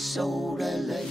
Lake.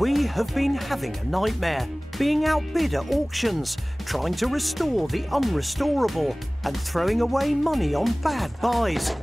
We have been having a nightmare, being outbid at auctions, trying to restore the unrestorable, and throwing away money on bad buys.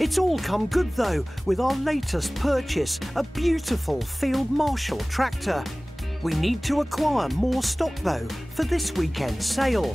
It's all come good though, with our latest purchase, a beautiful Field Marshal tractor. We need to acquire more stock though for this weekend's sale.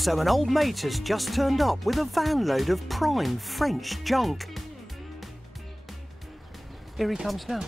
So an old mate has just turned up with a van load of prime French junk. Here he comes now.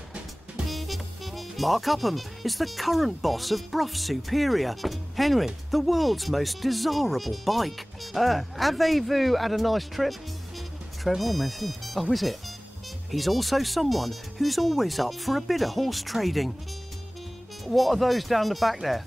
Mark Upham is the current boss of Brough Superior. Henry, the world's most desirable bike. Uh, avez-vous had a nice trip? Trevor, merci. Oh, is it? He's also someone who's always up for a bit of horse trading. What are those down the back there?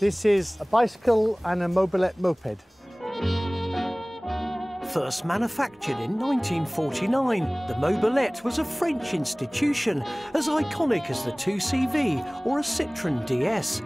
This is a bicycle and a Mobylette moped. First manufactured in 1949, the Mobylette was a French institution, as iconic as the 2CV or a Citroën DS.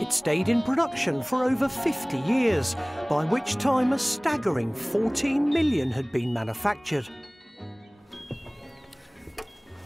It stayed in production for over 50 years, by which time a staggering 14 million had been manufactured.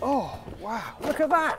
Oh, wow, look at that!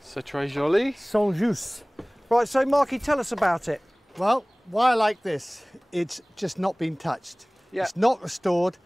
C'est très joli. Sans jus. Right, so Marky, tell us about it. Well, why I like this, it's just not been touched. Yeah. It's not restored,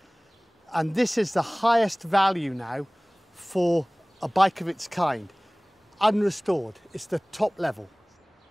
and this is the highest value now for a bike of its kind. Unrestored, it's the top level.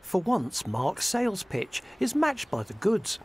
For once, Mark's sales pitch is matched by the goods.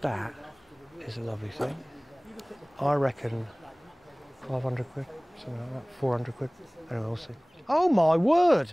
That is a lovely thing. I reckon 500 quid, something like that, 400 quid. Anyway, we'll see. Oh my word!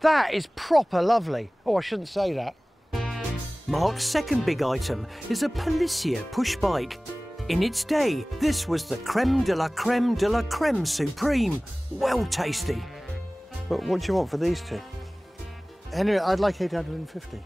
That is proper lovely. Oh, I shouldn't say that. Mark's second big item is a Policia push bike. In its day, this was the creme de la creme de la creme supreme. Well tasty. But what do you want for these two? Henry, I'd like 850.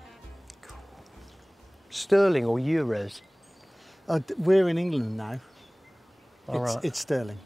Sterling or euros? Uh, we're in England now. All it's, right. it's sterling.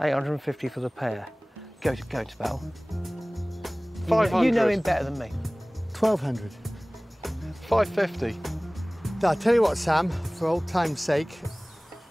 850 for the pair. Go to, go to battle. 500. You know him better than me. 1200. 550. I'll tell you what, Sam, for old time's sake,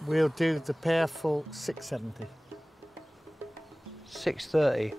we'll do the pair for 670. 630.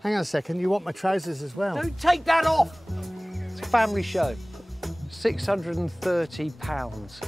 Hang on a second, you want my trousers as well? Don't take that off! It's a family show. 630 pounds.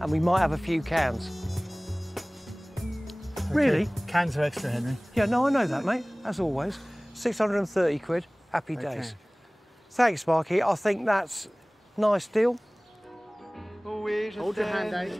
And we might have a few cans. Really? Cans are extra, Henry. Yeah, no, I know that, mate. As always. 630 quid. Happy days. Okay. Thanks, Marky. I think that's nice deal. Hold your hand out. Eh?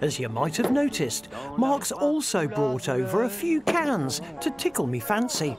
As you might have noticed, Mark's also brought over a few cans to tickle me fancy.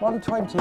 120.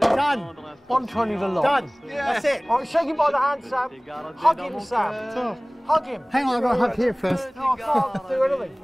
Done. 120 the lot. Done. That's it. All right, shake him by the hand, Sam. Hug him, Sam. Hug him. Hang on, I've got to hug here first. Oh, no, I can't do anything.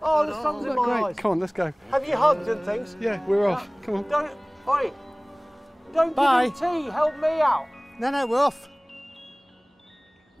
Oh, the oh, sun's in my eyes. Come on, let's go. Have you hugged and things? Yeah, we're off. Uh, Come on. Don't, oi, don't Bye. give me tea, help me out. No, no, we're off.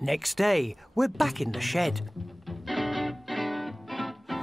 Next day, we're back in the shed.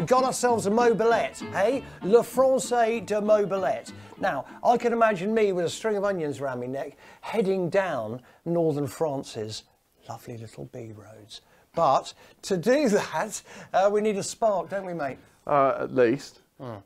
We got ourselves a Mobylette, hey? Le Francais de Mobylette. Now, I can imagine me with a string of onions around my neck heading down northern France's lovely little B roads. But to do that, uh, we need a spark, don't we, mate? Uh, at least. Hmm. Are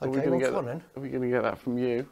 we Okay, gonna well, get come that. Are we going to get that from you?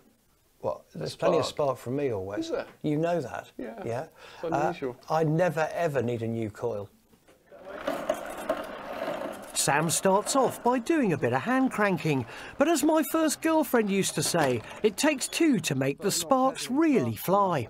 What? There's plenty of spark. spark from me always. Is there? You know that? Yeah, Yeah. it's Uh, unusual. I never ever need a new coil. Sam starts off by doing a bit of hand cranking, but as my first girlfriend used to say, it takes two to make the sparks really fly.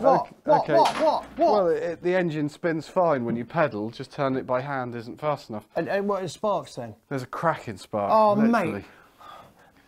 What? What? okay. What? What? What? Well, it, the engine spins fine when you pedal, just turning it by hand isn't fast enough. and, and what is sparks then? There's a cracking spark. Oh, literally. mate.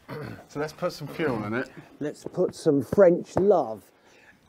So let's put some fuel in it. Let's put some French love.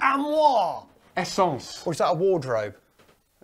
Amour! Essence. Or is that a wardrobe?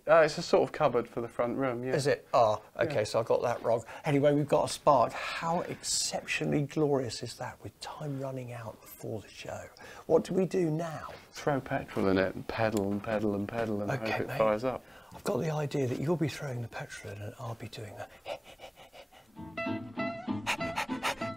Uh, it's a sort of cupboard for the front room, yeah. Is it? Ah, okay, so I got that wrong. Anyway, we've got a spark. How exceptionally glorious is that with time running out before the show? What do we do now? Throw petrol in it and pedal and pedal and pedal and Okay, hope it mate. fires up. I've got the idea that you'll be throwing the petrol in and I'll be doing that.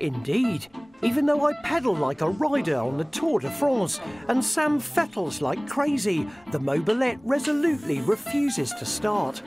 Indeed, Even though I pedal like a rider on the Tour de France and Sam Fettles like crazy, the Mobylette resolutely refuses to start.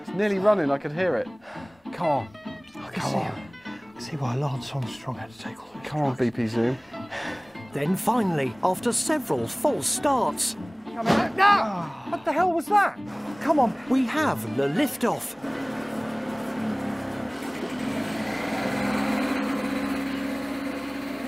It's nearly running, I could hear it. Come on. I can see, I can see why Lance Armstrong had to take all this. Come on, BP Zoom. Then finally, after several false starts, No! Ah. What the hell was that? Come on. we have the liftoff.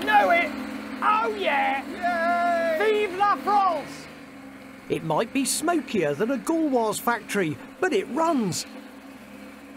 Know it! Oh yeah! It might be smokier than a Gauloise factory, but it runs.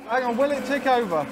Hang on, will it tick over?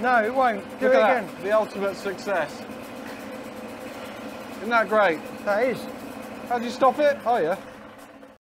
No, it won't. Do Look it again. that, the ultimate success. Isn't that great? That is. How'd you stop it? Oh yeah.